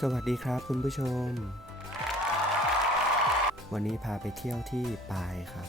สวัสดีครับคุณผู้ชม วันนี้พาไปเที่ยวที่ปายครับ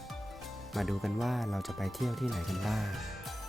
มาดูกันว่าเราจะไปเที่ยวที่ไหนกันบ้าง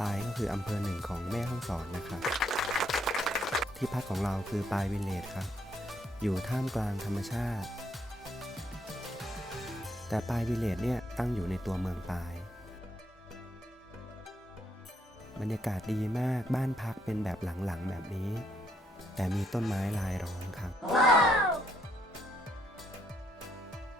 ปายก็คืออำเภอหนึ่งของแม่ห้องสอนนะครับ ที่พักของเราคือปายวิลเลจครับ อยู่ท่ามกลางธรรมชาติ แต่ปายวิลเลจเนี่ยตั้งอยู่ในตัวเมืองปาย บรรยากาศดีมากบ้านพักเป็นแบบหลังๆแบบนี้ แต่มีต้นไม้ลายล้อมครับ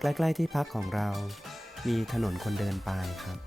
ใกล้ๆที่พักของเรา มีถนนคนเดินปายครับ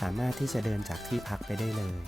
สามารถที่จะเดินจากที่พักไปได้เลย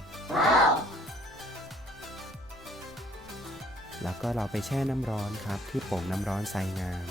แล้วก็เราไปแช่น้ำร้อนครับ ที่โป่งน้ำร้อนไซงาม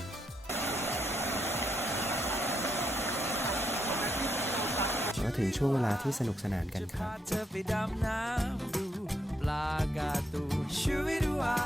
มา ถึงช่วงเวลาที่สนุกสนานกันครับ เธอไปดำน้ำดูปลากาตูชีวิตว่า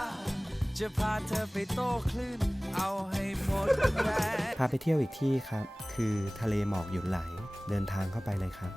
จะพาเธอไปโต้คลื่นเอาให้หมดแรงพาไปเที่ยวอีกที่ครับ คือทะเลหมอกหยุดไหล เดินทางเข้าไปเลยครับ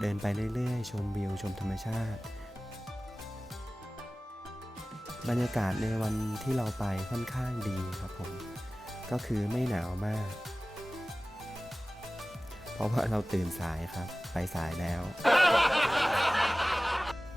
เดินไปเรื่อยๆ ชมวิวชมธรรมชาติ บรรยากาศในวันที่เราไปค่อนข้างดีครับผม ก็คือไม่หนาวมาก เพราะว่าเราตื่นสายครับ ไปสายแล้ว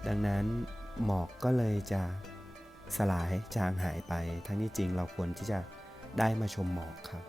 ดังนั้นหมอกก็เลยจะสลายจางหายไป ทั้งที่จริงเราควรที่จะได้มาชมหมอกครับ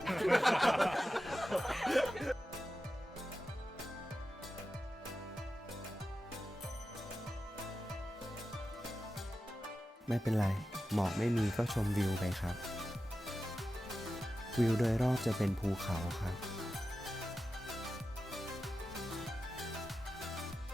ไม่เป็นไร หมอกไม่มีก็ชมวิวไปครับ วิวโดยรอบจะเป็นภูเขาครับ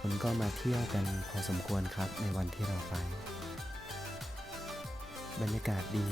คนก็มาเที่ยวกันพอสมควรครับในวันที่เราไป บรรยากาศดี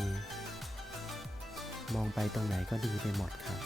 มองไปตรงไหนก็ดีไปหมดครับ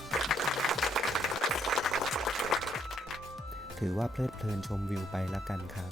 ถือว่าเพลิดเพลินชมวิวไปล้วกันครับ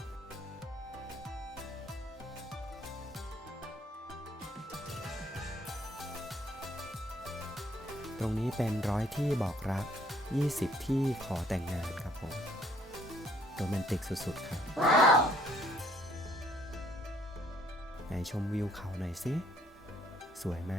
ตรงนี้เป็นร้อยที่บอกรัก 20 ที่ขอแต่งงานครับผม โรแมนติกสุดๆครับไหนชมวิวเขาหน่อยสิ สวยไหม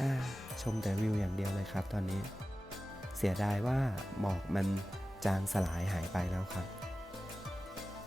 อ่าชมแต่วิวอย่างเดียวเลยครับตอนนี้ เสียดายว่าหมอกมันจางสลายหายไปแล้วครับ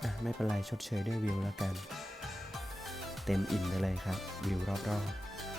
อะไม่เป็นไรชดเชยด้วยวิวแล้วกัน เต็มอิ่มไปเลยครับ วิวรอบๆ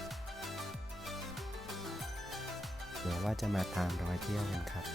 เดี๋ยวว่าจะมาตามรอยเที่ยวกันครับ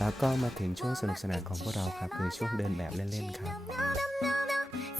แล้วก็มาถึงช่วงสนุกสนานของพวกเราครับ คือช่วงเดินแบบเล่นๆครับ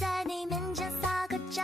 在你面前撒个娇，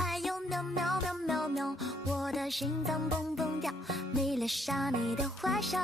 爱又喵喵喵喵喵，我的心脏蹦蹦跳，你留下你的坏笑，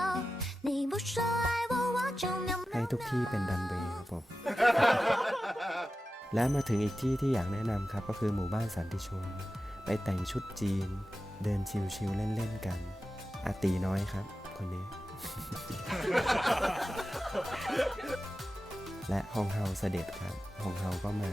你不说爱我，我就喵 ให้ทุกที่เป็นรันเวย์ครับผม และมาถึงอีกที่ที่อยากแนะนำครับ ก็คือหมู่บ้านสันติชน ไปแต่งชุดจีน เดินชิวๆเล่นๆกัน อาตีน้อยครับ คนนี้ และฮองเฮาเสด็จครับฮองเฮาก็มา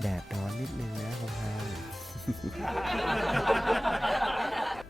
แดดร้อนนิดนึงนะฮองเฮา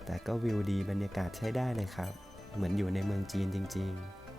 แต่ก็วิวดีบรรยากาศใช้ได้เลยครับ เหมือนอยู่ในเมืองจีนจริง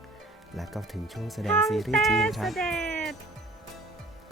ๆ แล้วก็ถึงช่วงแสดงซีรีส์จีนครับ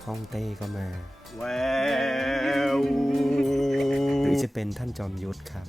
ฮ่องเต้ก็มาแววหรือจะเป็นท่านจอมยุทธครับ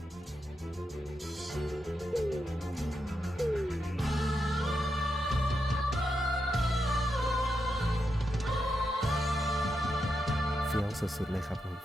เฟี้ยวสุดๆเลยครับผม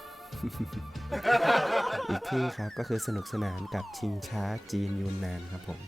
อีกที่ครับก็คือสนุกสนานกับชิงช้าจีนยูนนานครับผม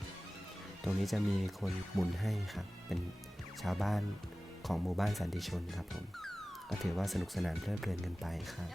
ตรงนี้จะมีคนหมุนให้ครับเป็นชาวบ้านของหมู่บ้านสันติชนครับผม ก็ถือว่าสนุกสนานเพลิดเพลินกันไปครับ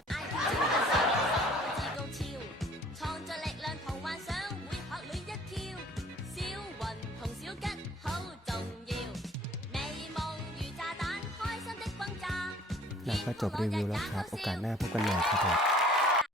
แล้วก็จบรีวิวแล้วครับ โอกาสหน้าพบกันใหม่ครับ